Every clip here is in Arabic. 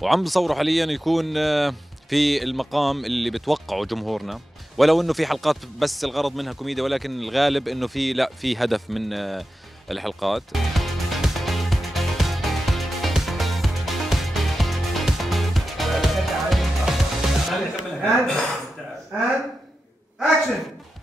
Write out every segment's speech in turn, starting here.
وعم بصوروا حاليا يكون آه، في المقام اللي بتوقعه جمهورنا. ولو إنه في حلقات بس الغرض منها كوميديا ولكن الغالب إنه في لا في هدف من آه، الحلقات.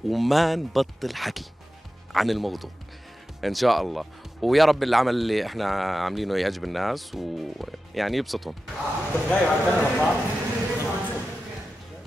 وما نبطل حكي عن الموضوع إن شاء الله. ويا رب العمل اللي إحنا عاملينه يعجب الناس ويعني يبسطهم.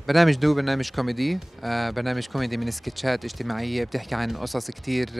برنامج دو برنامج كوميدي. آه برنامج كوميدي من سكتشات اجتماعية بتحكي عن قصص كتير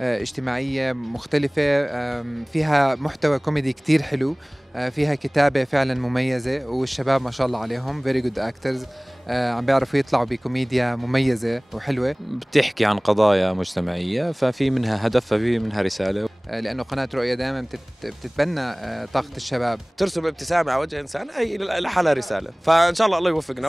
آه اجتماعية مختلفة آم، فيها محتوى كوميدي كتير حلو آه فيها كتابة فعلا مميزة والشباب ما شاء الله عليهم very good actors آه عم بيعرفوا يطلعوا بكوميديا مميزة وحلوة. بتحكي عن قضايا مجتمعية ففي منها هدف ففي منها رسالة. آه لأنه قناة رؤية دائما بتت- بتتبنى طاقة الشباب. ترسم ابتسامة على وجه إنسان هي لحالها رسالة. فإن شاء الله الله يوفقنا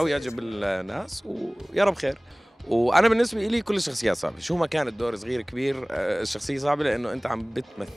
ويعجب الناس ويا رب خير. وأنا بالنسبة لي كل الشخصيات صعبه شو ما كان الدور صغير كبير آه، الشخصيه صعبه لأنه انت عم بتمثل.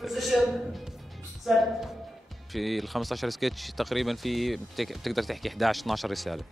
في ال 15 سكتش تقريبا في بتقدر تحكي 11 12 رسالة.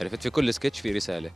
عرفت؟ في كل سكتش في رسالة.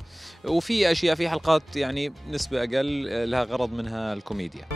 وفي أشياء في حلقات يعني نسبة أقل آه، لها غرض منها الكوميديا.